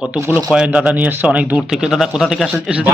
কতগুলো কয়েন দাদা নিয়ে এসছে? অনেক দূর থেকে। দাদা কোথা থেকে এসেছে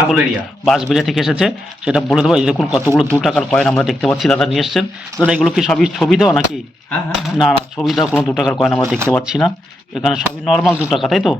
বাঁশবেড়িয়া। থেকে এসেছে। সেটা বলে দেবো। এই দেখুন কতগুলো দু টাকার কয়েন আমরা দেখতে পাচ্ছি দাদা নিয়ে এসছেন। দাদা এগুলো কি সবই ছবি দেওয়া নাকি? হ্যাঁ হ্যাঁ হ্যাঁ। না না ছবি দেওয়া কোনো দু টাকার কয়েন আমরা দেখতে পাচ্ছি না। এখানে সবই নর্মাল দু টাকা তাই তো?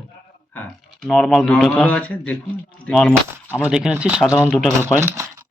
নর্মাল দু টাকা। নর্মাল। আমরা দেখে নিচ্ছি সাধারণ দু টাকার কয়েন।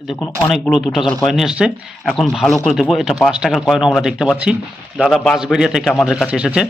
দেখুন অনেকগুলো দু টাকার কয়েন এসছে। এখন ভালো করে দেবো। এটা পাঁচ টাকার কয়েনও আমরা দেখতে পাচ্ছি। দাদা বাঁশবেড়িয়া থেকে আমাদের কাছে এসেছে।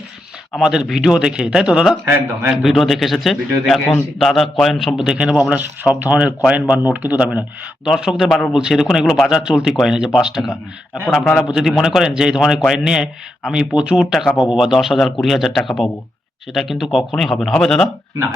আমাদের ভিডিও দেখে তাই তো দাদা? একদম ভিডিও দেখে এসেছে। এখন দাদা কয়েন সব দেখে নেব। আমরা সব ধরনের কয়েন বা নোট কিন্তু দামি নয়। দর্শকদের বারবার বলছি দেখুন এগুলো বাজার চলতি কয়েন এই যে পাঁচ টাকা। এখন আপনারা যদি মনে করেন যে এই ধরনের কয়েন নিয়ে আমি প্রচুর টাকা পাবো বা দশ হাজার কুড়ি হাজার টাকা পাবো। সেটা কিন্তু কখনোই হবে না। হবে দাদা?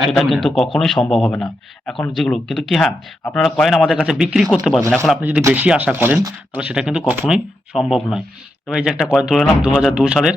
সেটা কিন্তু কখনোই সম্ভব হবে না। এখন যেগুলো কিন্তু কি হ্যাঁ আপনারা কয়েন আমাদের কাছে বিক্রি করতে পারবেন। এখন আপনি যদি বেশি আশা করেন তাহলে সেটা কিন্তু কখনোই সম্ভব নয়। তবে এই যে একটা কয়েন তুলে হাজার দু সালের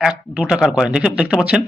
এক দু টাকার কয়েন। দেখে দেখতে পাচ্ছেন?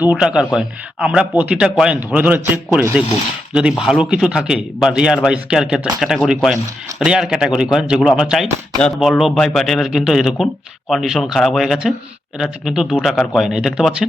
দু টাকার কয়েন। আমরা প্রতিটা কয়েন ধরে ধরে চেক করে দেখব। যদি ভালো কিছু থাকে বা রেয়ার বা scarce category coin rare category coin যেগুলো আমরা চাই যেমন বল্লভ ভাই প্যাটেলের কিন্তু এই দেখুন কন্ডিশন খারাপ হয়ে গেছে। এটা কিন্তু দু টাকার কয়েন। এই দেখতে পাচ্ছেন?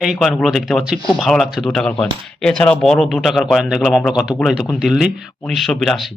এই কয়েনগুলো দেখতে পাচ্ছি, খুব ভালো লাগছে দু টাকার কয়েন এছাড়াও বড় দু টাকার কয়েন দেখলাম আমরা কতগুলো, এই দেখুন দিল্লি উনিশশো বিরাশি।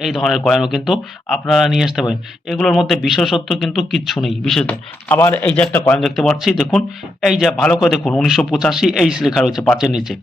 এই ধরনের কয়েনও কিন্তু আপনারা নিয়ে আসতে পারেন। এগুলোর মধ্যে বিশেষত্ব কিন্তু কিচ্ছু নেই, বিশেষত। আবার এই যে একটা কয়েন দেখতে পাচ্ছি, দেখুন, এই যে ভালো করে দেখুন, উনিশশো পঁচাশি এইচ লেখা রয়েছে পাঁচের নিচে।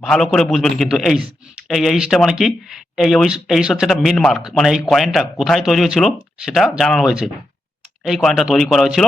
ভালো করে বুঝবেন কিন্তু এইচ, এই এইচটা মানে কি? এই এইচ হচ্ছে একটা মিন মার্ক মানে এই কয়েনটা কোথায় তৈরি হয়েছিল সেটা জানানো হয়েছে। এই কয়েনটা তৈরি করা হয়েছিল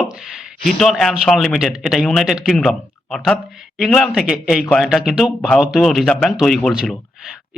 হিটন অ্যান্ড সন লিমিটেড এটা ইউনাইটেড কিংডম অর্থাৎ ইংল্যান্ড থেকে এই কয়েনটা কিন্তু ভারতীয় রিজার্ভ ব্যাংক তৈরি করেছিল।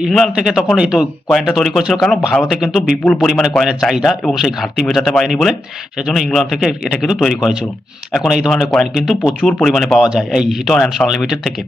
ইংল্যান্ড থেকে তখন এই তো কয়েনটা তৈরি করেছিল কারণ ভারতে কিন্তু বিপুল পরিমাণে কয়েনের চাহিদা এবং সেই ঘাটতি মেটাতে পারেনি বলে সেই জন্য ইংল্যান্ড থেকে এটা কিন্তু তৈরি করেছিল। এখন এই ধরনের কয়েন কিন্তু প্রচুর পরিমাণে পাওয়া যায় এই হিটন অ্যান্ড সন লিমিটেড থেকে।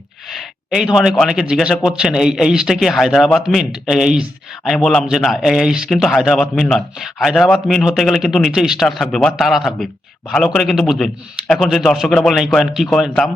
এই ধরনের অনেকে জিজ্ঞাসা করছেন, এই এইচটা কি হায়দ্রাবাদ মিন্ট এই এইচ আমি বললাম যে না, এই এইচ কিন্তু হায়দ্রাবাদ মিন্ট নয়। হায়দ্রাবাদ মিন্ট হতে গেলে কিন্তু নিচে স্টার থাকবে বা তারা থাকবে। ভালো করে কিন্তু বুঝবেন। এখন যদি দর্শকেরা বলেন, এই কয়েন কি কয়েন দাম?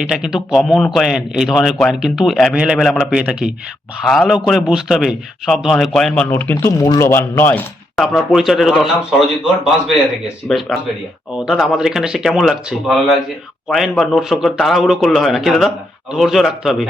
এইটা কিন্তু কমন কয়েন এই ধরনের কয়েন কিন্তু অ্যাভেলেবেল আমরা পেয়ে থাকি। ভালো করে বুঝতে হবে সব ধরনের কয়েন বা নোট কিন্তু মূল্যবান নয়। আপনার পরিচয়টা একটু দর্শক নাম সরজিৎ বর বাঁশবেড়িয়া থেকে এসেছি বেশ, বাঁশবেড়িয়া। ও দাদা আমাদের এখানে এসে কেমন লাগছে? খুব ভালো লাগছে। কয়েন বা নোট সংখ্যা তাড়াহুড়ো করলে হয় না কি দাদা? ধৈর্য রাখতে হবে।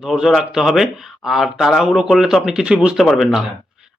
ধৈর্য রাখতে হবে। আর তাড়াহুড়ো করলে তো আপনি কিছুই বুঝতে পারবেন না।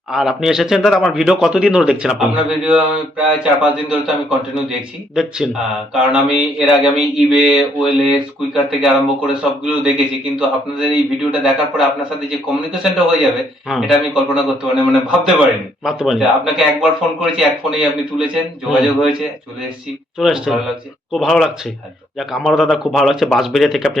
আর আপনি এসেছেন দাদা আমার ভিডিও কতদিন ধরে দেখছেন আপনি? আপনার ভিডিও আমি প্রায় চার পাঁচ দিন ধরে তো আমি কন্টিনিউ দেখছি। দেখছেন। কারণ আমি এর আগে আমি ইবে ওয়েলএস কুইকার থেকে আরম্ভ করে সবগুলো দেখেছি কিন্তু আপনাদের এই ভিডিওটা দেখার পরে আপনার সাথে যে কমিউনিকেশনটা হয়ে যাবে হ্যাঁ। এটা আমি কল্পনা করতে পারি মানে ভাবতে পারিনি। ভাবতে পারি তা আপনাকে একবার ফোন করেছি এক ফোনেই আপনি তুলেছেন যোগাযোগ হয়েছে চলে এসেছি চলে খুব এসছেন ভালো লাগছে। খুব ভালো লাগছে। যাক আমারও দাদা খুব ভালো লাগছে। বাঁশবেড়িয়া থেকে আপনি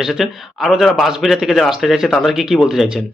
এসেছেন। আরও যারা বাঁশবেড়িয়া থেকে যারা আসতে চাইছে তাদেরকে কি বলতে চাইছেন?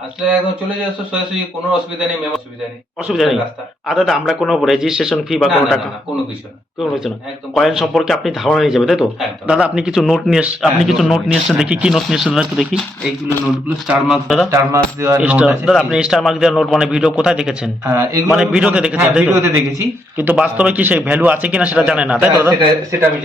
আসলে একদম চলে যাচ্ছে সোজাসুজি কোনো অসুবিধা নেই মেমো অসুবিধা নেই। অসুবিধা নেই। আর দাদা আমরা কোনো রেজিস্ট্রেশন ফি বা কোনো টাকা কোনো কিছু না। কোনো কিছু না। কয়েন সম্পর্কে আপনি ধারণা নিয়ে যাবে তাই তো? দাদা আপনি কিছু নোট নিয়ে এস- আপনি হ্যাঁ, কিছু নোট নিয়ে এসেছেন দেখি কি নোট নিয়ে এসেছেন দাদা একটু দেখি। এইগুলো নোটগুলো স্টার মার্ক দাদা? স্টার মার্ক দেওয়া নোট আছে দাদা আপনি স্টার মার্ক দেওয়ার নোট মানে ভিডিও কোথায় দেখেছেন? হ্যাঁ, মানে ভিডিওতে দেখেছেন, হ্যাঁ? ভিডিওতে দেখেছি। কিন্তু বাস্তবে কি সেই ভ্যালু আছে কিনা সেটা জানেন না তাই তো হ্যাঁ, দাদা? সেটা সেটা আমি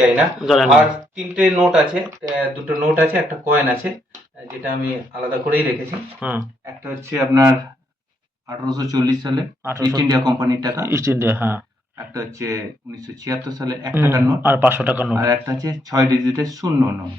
জানি না। আর তিনটে নোট আছে দুটো নোট আছে একটা কয়েন আছে যেটা আমি আলাদা করেই রেখেছি। একটা হচ্ছে আপনার আঠারোশো চল্লিশ সালে ইস্ট ইন্ডিয়া কোম্পানির টাকা। ইস্ট ইন্ডিয়া হ্যাঁ। একটা হচ্ছে উনিশশো ছিয়াত্তর সালে এক টাকার নোট আর পাঁচশো টাকার নোট আর একটা হচ্ছে ছয় ডিজিটের শূন্য নোট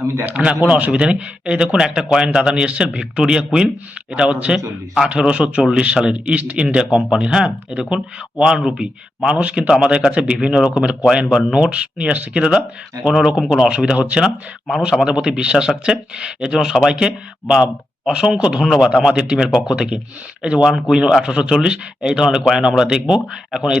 আমি না কোনো অসুবিধা নেই। এই দেখুন একটা কয়েন দাদা নিয়ে এসছে ভিক্টোরিয়া কুইন। এটা হচ্ছে আঠেরোশো চল্লিশ। সালের ইস্ট ইন্ডিয়া কোম্পানি হ্যাঁ? এই দেখুন ওয়ান রুপি মানুষ কিন্তু আমাদের কাছে বিভিন্ন রকমের কয়েন বা নোটস নিয়ে আসছে। কি দাদা? কোনো রকম কোনো অসুবিধা হচ্ছে না। মানুষ আমাদের প্রতি বিশ্বাস রাখছে। এর জন্য সবাইকে বা অসংখ্য ধন্যবাদ আমাদের টিমের পক্ষ থেকে। এই যে ওয়ান কুইন আঠারোশো চল্লিশ এই ধরনের কয়েন আমরা দেখব। এখন এই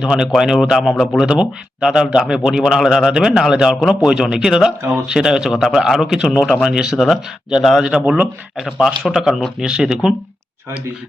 ধরনের কয়েনের দাম আমরা বলে দেবো। দাদার দামে বনিব না হলে দাদা দেবেন না হলে দেওয়ার কোনো প্রয়োজন নেই। কি দাদা? সেটাই হচ্ছে কথা। তারপরে আরও কিছু নোট আমরা নিয়ে এসেছি দাদা। যা দাদা যেটা বলল একটা পাঁচশো টাকার নোট নিয়ে এসে দেখুন।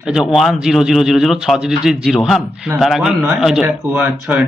যে one zero zero zero zero ছ ডিজিট জিরো হ্যাঁ? তার আগে নয় ওই যে- এটা ওয়ান ছয়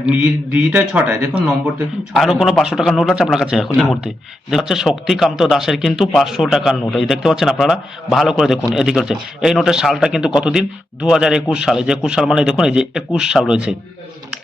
ডিজিটাল ছটায় দেখুন নম্বর দেখুন আরও কোনো পাঁচশো টাকার নোট আছে আপনার কাছে এখন এই মুহূর্তে? দেখা যাচ্ছে শক্তিকান্ত দাসের কিন্তু পাঁচশো টাকার নোট এই দেখতে পাচ্ছেন আপনারা? ভালো করে দেখুন এদিকে হচ্ছে। এই নোটের সালটা কিন্তু কতদিন? দু হাজার একুশ সাল যে একুশ সাল মানে দেখুন এই যে একুশ সাল রয়েছে।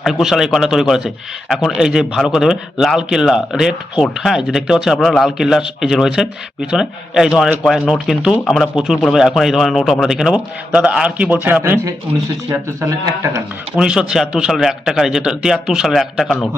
একুশ সালে এই কয়না তৈরি করেছে? এখন এই যে ভালো করে দেখবেন লাল কেল্লা রেড ফোর্ট হ্যাঁ যে দেখতে পাচ্ছেন আপনারা লাল কেল্লা এই যে রয়েছে পিছনে এই ধরনের কয়েন নোট কিন্তু আমরা প্রচুর পরিমাণে এখন এই ধরনের নোট আমরা দেখে নেব। দাদা আর কি বলছেন আপনি? উনিশশো ছিয়াত্তর সালের এক টাকার উনিশশো ছিয়াত্তর সালের এক টাকার যেটা তিয়াত্তর সালের এক টাকার নোট।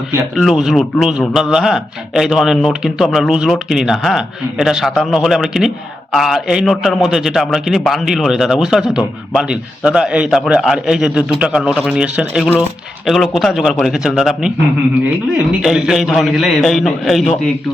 লুজ লুট লুজ লুট। দাদা হ্যাঁ হ্যাঁ। এই ধরনের নোট কিন্তু আমরা লুজ লোট কিনি না হ্যাঁ এটা সাতান্ন হলে আমরা কিনি। আর এই নোটটার মধ্যে যেটা আমরা কিনি বান্ডিল হলে দাদা বুঝতে পারছেন তো? বান্ডিল দাদা এই তারপরে আর এই যে দু টাকার নোট আপনি নিয়ে এসছেন এগুলো এগুলো কোথায় জোগাড় করে রেখেছেন দাদা আপনি? এই- এই ধরনের- এই এই ধ- একটু- একটু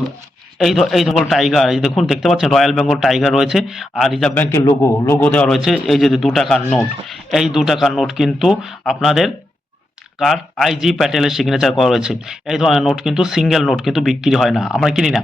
এই এই ধরুন টাইগার এই দেখুন দেখতে পাচ্ছেন রয়্যাল বেঙ্গল টাইগার রয়েছে আর রিজার্ভ ব্যাংকের লোগো লোগো দেওয়া রয়েছে এই যে দু টাকার নোট এই দু টাকার নোট কিন্তু আপনাদের কার আইজি প্যাটেলের সিগনেচার করা রয়েছে। এই ধরনের নোট কিন্তু সিঙ্গেল নোট কিন্তু বিক্রি হয় না। আমরা কিনি না।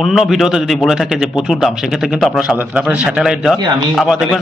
অন্য ভিডিওতে যদি বলে থাকে যে প্রচুর দাম সেক্ষেত্রে কিন্তু আপনারা সাবধান তারপরে স্যাটেলাইট দেওয়া আবার দেখবেন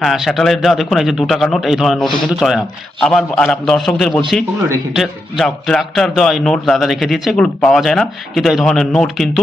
হ্যাঁ স্যাটেলাইট দেওয়া দেখুন এই যে দু টাকার নোট এই ধরনের নোটও কিন্তু চলে না। আবার আর দর্শকদের বলছি যাও ট্রাক্টর দেওয়া এই নোট দাদা রেখে দিয়েছে এগুলো পাওয়া যায় না। কিন্তু এই ধরনের নোট কিন্তু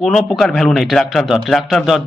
কোনো প্রকার ভ্যালু নেই ট্রাক্টর দেওয়া। ট্রাক্টর দেওয়া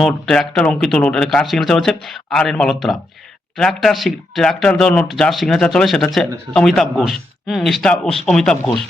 নোট ট্রাক্টর অঙ্কিত নোট এটা কার সিগনেচার হচ্ছে R N Malhotra. Tractor tractor দেওয়ার নোট যার সিগনেচার চলে সেটা হচ্ছে অমিতাভ ঘোষ। হুম অমিতাভ ঘোষ।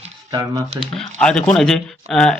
আর দেখুন এই যে আহ,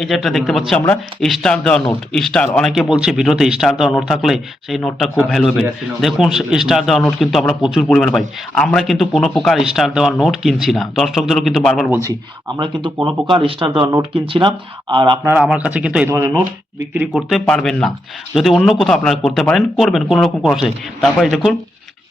এই যে একটা দেখতে পাচ্ছি আমরা স্টার দেওয়া নোট স্টার অনেকে বলছে ভিডিওতে স্টার দেওয়া নোট থাকলে সেই নোটটা খুব ভ্যালুয়েবল দেখুন। স্টার দেওয়া নোট কিন্তু আমরা প্রচুর পরিমাণে পাই। আমরা কিন্তু কোনো প্রকার স্টার দেওয়া নোট কিনছি না। দর্শকদেরও কিন্তু বারবার বলছি আমরা কিন্তু কোনো প্রকার স্টার দেওয়া নোট কিনছি না আর আপনারা আমার কাছে কিন্তু এই ধরনের নোট বিক্রি করতে পারবেন না। যদি অন্য কোথাও আপনারা করতে পারেন করবেন কোনো রকম কোনো তারপরে দেখুন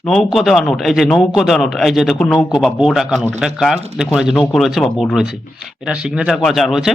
নৌকো দেওয়া নোট এই যে নৌকো দেওয়া নোট এই যে দেখুন নৌকো বা বোর্ড আঁকা নোট এটা কার? দেখুন এই যে নৌকো রয়েছে বা বোর্ড রয়েছে। এটা সিগনেচার করা যা রয়েছে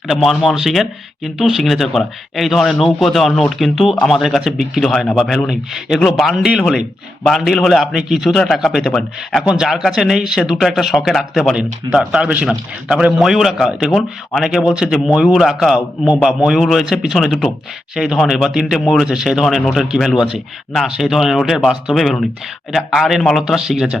এটা মনমোহন সিংয়ের কিন্তু সিগনেচার করা। এই ধরনের নৌকো দেওয়া নোট কিন্তু আমাদের কাছে বিক্রি হয় না বা ভ্যালু নেই। এগুলো বান্ডিল হলে বান্ডিল হলে আপনি কিছুটা টাকা পেতে পারেন। এখন যার কাছে নেই, সে দুটো একটা শখে রাখতে পারেন তার- বেশি না। তারপরে ময়ূর আঁকা, দেখুন, অনেকে বলছে যে ময়ূর আঁকা বা ময়ূর রয়েছে পিছনে দুটো। সেই ধরনের বা তিনটে ময়ূর রয়েছে, সেই ধরনের নোটের কি ভ্যালু আছে? না, সেই ধরনের নোটের বাস্তবে ভ্যালু নেই। এটা আর এন মালহোত্রার সিগনেচার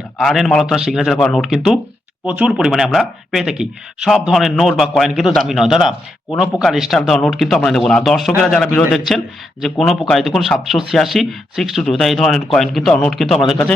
আর এন মালহোত্রার সিগনেচার করা নোট কিন্তু প্রচুর পরিমাণে আমরা পেয়ে থাকি। সব ধরনের নোট বা কয়েন কিন্তু দামি নয়। দাদা কোনো প্রকার স্টার দেওয়া নোট কিন্তু আমরা নেব না। দর্শকেরা যারা ভিডিও দেখছেন যে কোনো প্রকার দেখুন সাতশো ছিয়াশি সিক্স টু টু তাই এই ধরনের কয়েন কিন্তু নোট কিন্তু আমাদের কাছে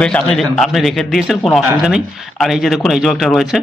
বেশ আপনি আপনি রেখে দিয়েছেন কোনো অসুবিধা নেই। আর এই যে দেখুন এই যে একটা রয়েছে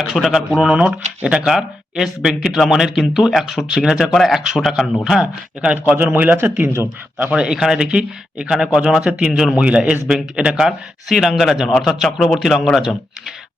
একশো টাকার পুরোনো নোট এটা কার? এস ভেঙ্কিটরামনের কিন্তু একশো সিগনেচার করা একশো টাকার নোট হ্যাঁ? এখানে কজন মহিলা আছে? তিনজন। তারপরে এখানে দেখি এখানে কজন আছে? তিনজন মহিলা। এস ব্যাংক এটা কার? সি রঙ্গরাজন অর্থাৎ চক্রবর্তী রঙ্গরাজন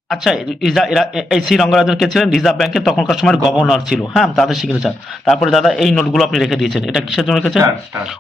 আচ্ছা এরা এই সি রঙ্গরাজন কে ছিলেন? রিজার্ভ ব্যাংকের তখনকার সময় গভর্নর ছিল হ্যাঁ? তাদের সিগনেচার তারপরে দাদা এই নোটগুলো আপনি রেখে দিয়েছেন। এটা কিসের জন্য রেখেছেন?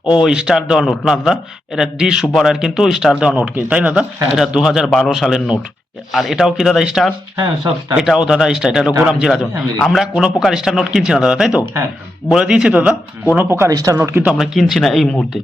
ও স্টার দেওয়া নোট না দাদা। এটা ডি সুব্বারায়ের কিন্তু স্টার দেওয়া নোট কি- তাই না দাদা? হ্যাঁ। এটা দু হাজার বারো সালের নোট। আর এটাও কি দাদা স্টার হ্যাঁ সব স্টার এটাও দাদা স্টার এটা হলো গোলাম জিরাজন আমরা কোনো প্রকার স্টার নোট কিনছি না দাদা তাই তো? হ্যাঁ বলে দিয়েছি দাদা কোনো প্রকার স্টার নোট কিন্তু আমরা কিনছি না এই মুহূর্তে।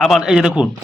আবার এই যে দেখুন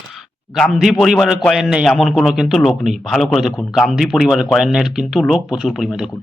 গান্ধী পরিবারের কয়েন নেই এমন কোনো কিন্তু লোক নেই। ভালো করে দেখুন গান্ধী পরিবারের কয়েনের কিন্তু লোক প্রচুর পরিমাণে দেখুন।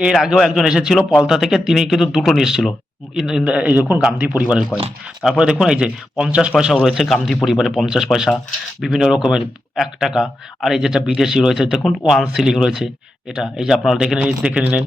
এর আগেও একজন এসেছিল, পলতা থেকে তিনি কিন্তু দুটো নিয়ে এসেছিল। ইন- ইন- এই দেখুন গান্ধী পরিবারের কয়েন তারপরে দেখুন এই যে পঞ্চাশ পয়সাও রয়েছে গান্ধী পরিবারের পঞ্চাশ পয়সা, বিভিন্ন রকমের এক টাকা, আর এই যেটা বিদেশি রয়েছে, দেখুন ওয়ান সিলিং রয়েছে এটা। এই যে আপনারা দেখে দেখে নিলেন।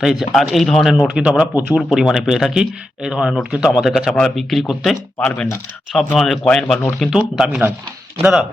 তাই যে, আর এই ধরনের নোট কিন্তু আমরা প্রচুর পরিমাণে পেয়ে থাকি। এই ধরনের নোট কিন্তু আমাদের কাছে আপনারা বিক্রি করতে পারবেন না। সব ধরনের কয়েন বা নোট কিন্তু দামি নয়। দাদা,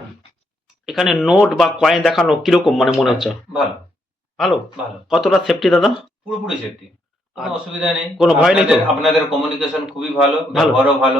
এখানে নোট বা কয়েন দেখানো কীরকম মানে মনে হচ্ছে? ভালো। ভালো? ভালো। কতটা সেফটি দাদা? পুরোপুরি সেফটি কোনো আর অসুবিধা নেই। কোনো ভয় নেই তো? আপনাদের- কমিউনিকেশন খুবই ভালো ভালো। ব্যবহারও ভালো।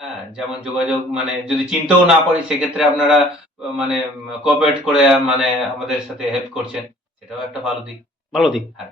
হ্যাঁ যেমন যোগাযোগ মানে যদি চিনতেও না পারি সেক্ষেত্রে আপনারা মানে কোঅপারেট করে মানে আমাদের সাথে হেল্প করছেন। সেটাও একটা ভালো দিক। ভালো দিক। হ্যাঁ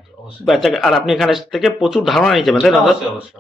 আর আপনি এখানে থেকে প্রচুর ধারণা নিয়ে যাবেন তাই না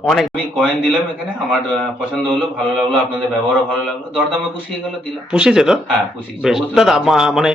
অনেক আমি কয়েন দিলাম এখানে আমার পছন্দ হলো ভালো লাগল আপনাদের ব্যবহারও ভালো লাগল। দরদামে পুষিয়ে গেল দিলাম। পুষিয়েছে তো? হ্যাঁ পুষিয়েছি দাদা মানে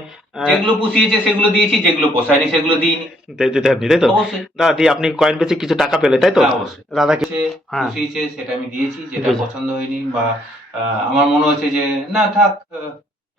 যেগুলো পুষিয়েছে সেগুলো দিয়েছি যেগুলো পোষায়নি সেগুলো দিইনি। দিতে আপনি তাই তো দাদা দিয়ে আপনি কয়েন বেচে কিছু টাকা পেলে তাই তো? হ্যাঁ, অবশ্যই। দাদা কি হ্যাঁ। পুষিয়েছে সেটা আমি দিয়েছি যেটা পছন্দ হয়নি বা আমার মনে হচ্ছে যে না থাক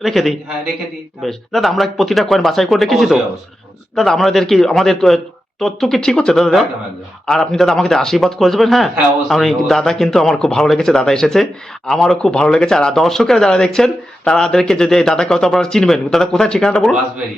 রেখে দিই। হ্যাঁ রেখে দিই বেশ। দাদা আমরা প্রতিটা কয়েন বাছাই করে রেখেছি তো। দাদা আমাদের কি আমাদের তথ্য কি ঠিক হচ্ছে দাদা? দাদা? আর আপনি দাদা আমাকে আশীর্বাদ করে হ্যাঁ? হ্যাঁ, আমি দাদা কিন্তু আমার খুব ভালো লেগেছে দাদা এসেছে। আমারও খুব ভালো লেগেছে। আর দর্শকেরা যারা দেখছেন তাদেরকে যদি এই দাদাকে হয়তো আপনারা চিনবেন। দাদা কোথায় ঠিকানাটা বলুন।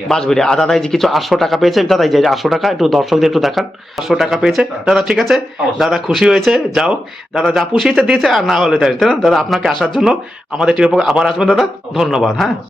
বাসবেরি আর দাদা এই যে কিছু আটশো টাকা পেয়েছে দাদা এই যে আটশো টাকা একটু দর্শকদের একটু দেখান। আটশো টাকা পেয়েছে। দাদা ঠিক আছে? দাদা খুশি হয়েছে যাও। দাদা যা পুষিয়েছে দিয়েছে আর না হলে তাই না? দাদা আপনাকে আসার জন্য আমাদের টিভি আবার আসবেন দাদা? ধন্যবাদ হ্যাঁ?